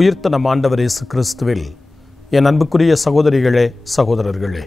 உயிர்த்த நம் ஆண்டவர் இயேசு கிறிஸ்துவில் என் அன்புக்குரிய சகோதரிகளே சகோதரர்களே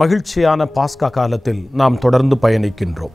மகிழ்ச்சியான பாஸ்கா காலத்தில் நாம் தொடர்ந்து பயணிக்கின்றோம்.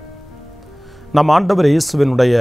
நம் ஆண்டவர் இயேசுவினுடைய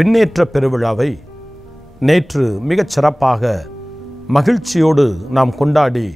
விண்ணேற்ற பெருவிழாவை நேற்று மிகச் சிறப்பாக மகிழ்ச்சியோடு நாம் கொண்டாடி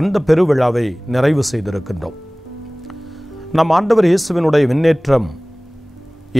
அந்த பெருவிழாவை நிறைவு செய்திருக்கின்றோம். நம் ஆண்டவர் இயேசுவினுடைய விண்ணேற்றம்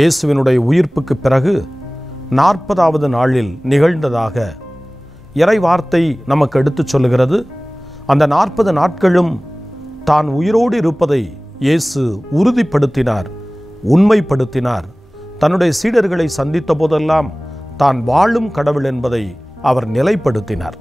இயேசுவினுடைய உயிர்ப்புக்கு பிறகு நாற்பதாவது நாளில் நிகழ்ந்ததாக இறை வார்த்தை நமக்கு எடுத்துச் சொல்லுகிறது. அந்த நாற்பது நாட்களும் தான் உயிரோடு இருப்பதை இயேசு உறுதிப்படுத்தினார் உண்மைப்படுத்தினார். தன்னுடைய சீடர்களை சந்தித்த போதெல்லாம் தான் வாழும் கடவுள் என்பதை அவர் நிலைப்படுத்தினார்.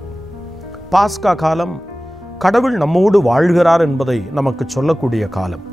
பாஸ்கா காலம் கடவுள் நம்மோடு வாழ்கிறார் என்பதை நமக்கு சொல்லக்கூடிய காலம்.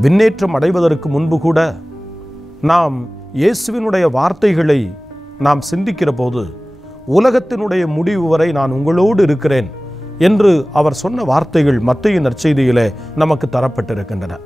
விண்ணேற்றம் அடைவதற்கு முன்பு கூட நாம் இயேசுவினுடைய வார்த்தைகளை நாம் சிந்திக்கிற போது உலகத்தினுடைய முடிவு வரை நான் உங்களோடு இருக்கிறேன் என்று அவர் சொன்ன வார்த்தைகள் மத்திய நற்செய்தியிலே நமக்கு தரப்பட்டிருக்கின்றன.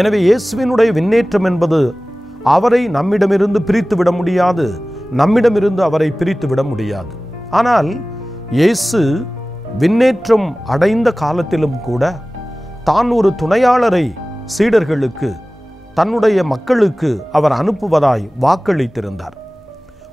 எனவே இயேசுவினுடைய விண்ணேற்றம் என்பது அவரை நம்மிடமிருந்து பிரித்து விட முடியாது நம்மிடமிருந்து அவரை பிரித்து விட முடியாது. ஆனால் இயேசு விண்ணேற்றம் அடைந்த காலத்திலும் கூட தான் ஒரு துணையாளரை சீடர்களுக்கு தன்னுடைய மக்களுக்கு அவர் அனுப்புவதாய் வாக்களித்திருந்தார்.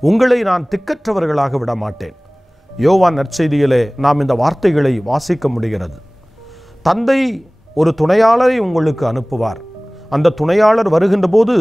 உங்களை நான் திக்கற்றவர்களாக விட மாட்டேன் யோவான் நற்செய்தியிலே நாம் இந்த வார்த்தைகளை வாசிக்க முடிகிறது. தந்தை ஒரு துணையாளரை உங்களுக்கு அனுப்புவார். அந்த துணையாளர் வருகின்ற போது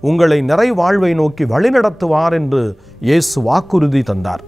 உங்களை நிறை வாழ்வை நோக்கி வழிநடத்துவார் என்று இயேசு வாக்குறுதி தந்தார்.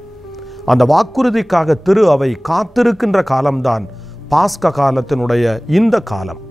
அந்த வாக்குறுதிக்காக திரு அவை காத்திருக்கின்ற காலம்தான் பாஸ்க காலத்தினுடைய இந்த காலம்.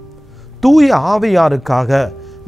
தூய ஆவியாருக்காக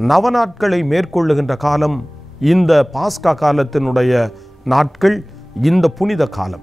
நவநாட்களை மேற்கொள்ளுகின்ற காலம் இந்த பாஸ்கா காலத்தினுடைய நாட்கள் இந்த புனித காலம்.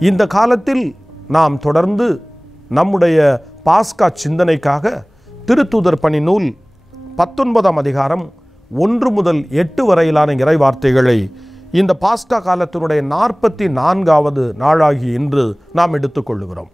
இந்த காலத்தில் நாம் தொடர்ந்து நம்முடைய பாஸ்கா சிந்தனைக்காக திருத்தூதர் பணி நூல் பத்தொன்பதாம் அதிகாரம் ஒன்று முதல் எட்டு வரையிலான இறைவார்த்தைகளை இந்த பாஸ்கா காலத்தினுடைய நாற்பத்தி நான்காவது நாளாகி இன்று நாம் எடுத்துக்கொள்கிறோம்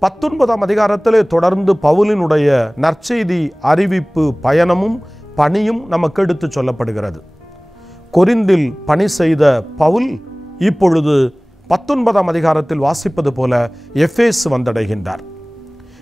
பத்தொன்பதாம் அதிகாரத்திலே தொடர்ந்து பவுலினுடைய நற்செய்தி அறிவிப்பு பயணமும் பணியும் நமக்கு எடுத்து சொல்லப்படுகிறது. கொரிந்தில் பணி செய்த பவுல் இப்பொழுது பத்தொன்பதாம் அதிகாரத்தில் வாசிப்பது போல எஃபேஸ் வந்தடைகின்றார்.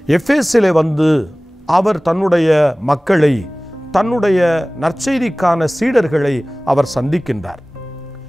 எஃபேஸிலே வந்து அவர் தன்னுடைய மக்களை தன்னுடைய நற்செய்திக்கான சீடர்களை அவர் சந்திக்கின்றார்.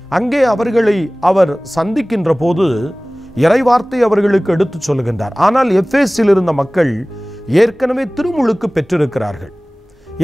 அங்கே அவர்களை அவர் சந்திக்கின்ற போது இறைவார்த்தை அவர்களுக்கு எடுத்துச் சொல்லுகின்றார். ஆனால் எஃபேஸில் இருந்த மக்கள் ஏற்கனவே திருமுழுக்கு பெற்றிருக்கிறார்கள்.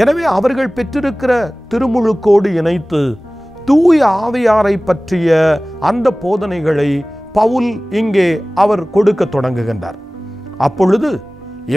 எனவே அவர்கள் பெற்றிருக்கிற திருமுழுக்கோடு இணைத்து தூய ஆவியாரை பற்றிய அந்த போதனைகளை பவுல் இங்கே அவர் கொடுக்க தொடங்குகின்றார். அப்பொழுது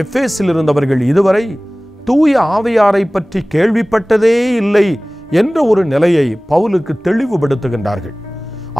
எஃபேஸில் இருந்தவர்கள் இதுவரை தூய ஆவியாரை பற்றி கேள்விப்பட்டதே இல்லை என்ற ஒரு நிலையை பவுலுக்கு தெளிவுபடுத்துகின்றார்கள்.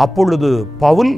அப்பொழுது பவுல்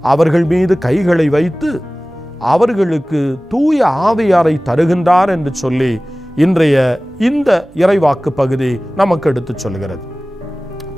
அவர்கள் மீது கைகளை வைத்து அவர்களுக்கு தூய ஆவியாரை தருகின்றார் என்று சொல்லி இன்றைய இந்த இறைவாக்கு பகுதி நமக்கு எடுத்து சொல்கிறது.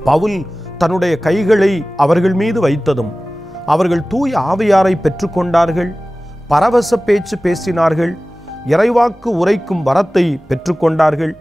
பவுல் தன்னுடைய கைகளை அவர்கள் மீது வைத்ததும் அவர்கள் தூய ஆவியாரை பெற்றுக்கொண்டார்கள் பரவச பேச்சு பேசினார்கள் இறைவாக்கு உரைக்கும் வரத்தை பெற்றுக்கொண்டார்கள்.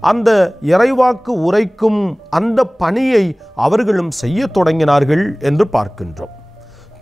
அந்த இறைவாக்கு உரைக்கும் அந்த பணியை அவர்களும் செய்ய தொடங்கினார்கள் என்று பார்க்கின்றோம்.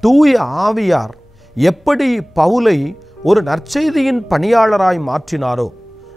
தூய ஆவியார் எப்படி பவுலை ஒரு நற்செய்தியின் பணியாளராய் மாற்றினாரோ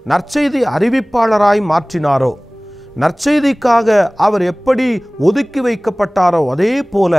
நற்செய்தி அறிவிப்பாளராய் மாற்றினாரோ நற்செய்திக்காக அவர் எப்படி ஒதுக்கி வைக்கப்பட்டாரோ அதே போல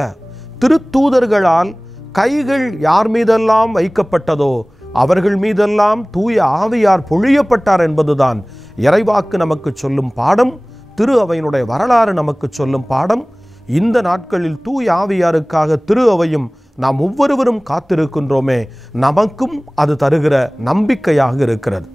திருத்தூதர்களால் கைகள் யார் மீதெல்லாம் வைக்கப்பட்டதோ அவர்கள் மீதெல்லாம் தூய ஆவியார் பொழியப்பட்டார் என்பதுதான் இறைவாக்கு நமக்கு சொல்லும் பாடம் திரு அவையினுடைய வரலாறு நமக்கு சொல்லும் பாடம் இந்த நாட்களில் தூய ஆவியாருக்காக திரு அவையும் நாம் ஒவ்வொருவரும் காத்திருக்கின்றோமே. நமக்கும் அது தருகிற நம்பிக்கையாக இருக்கிறது.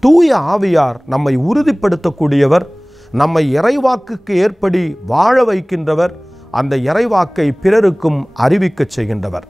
தூய ஆவியார் நம்மை உறுதிப்படுத்தக்கூடியவர் நம்மை இறைவாக்குக்கு ஏற்படி வாழ வைக்கின்றவர் அந்த இறைவாக்கை பிறருக்கும் அறிவிக்கச் செய்கின்றவர்.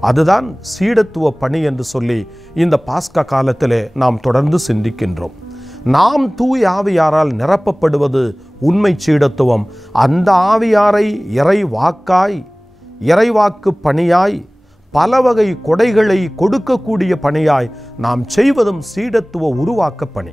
அதுதான் சீடத்துவ பணி என்று சொல்லி இந்த பாஸ்கா காலத்திலே நாம் தொடர்ந்து சிந்திக்கின்றோம். நாம் தூய் ஆவியாரால் நிரப்பப்படுவது உண்மை சீடத்துவம். அந்த ஆவியாரை இறை வாக்காய் இறைவாக்கு பணியாய் பல வகை கொடைகளை கொடுக்கக்கூடிய பணியாய் நாம் செய்வதும் சீடத்துவ உருவாக்க பணி.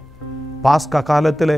பாஸ்கா காலத்தில்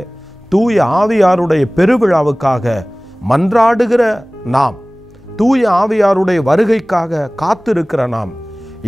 தூய ஆவியாருடைய பெருவிழாவுக்காக மன்றாடுகிற நாம் தூய ஆவியாருடைய வருகைக்காக காத்திருக்கிற நாம்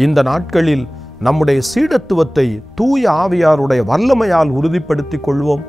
இந்த நாட்களில் நம்முடைய சீடத்துவத்தை தூய ஆவியாருடைய வல்லமையால் உறுதிப்படுத்திக் கொள்வோம்.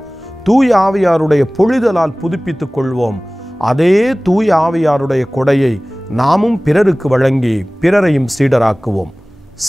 தூய ஆவியாருடைய பொழிதலால் புதுப்பித்துக் கொள்வோம். அதே தூய ஆவியாருடைய கொடையை நாமும் பிறருக்கு வழங்கி பிறரையும் சீடராக்குவோம்.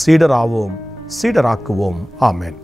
சீடராவோம் சீடராக்குவோம். ஆமேன்.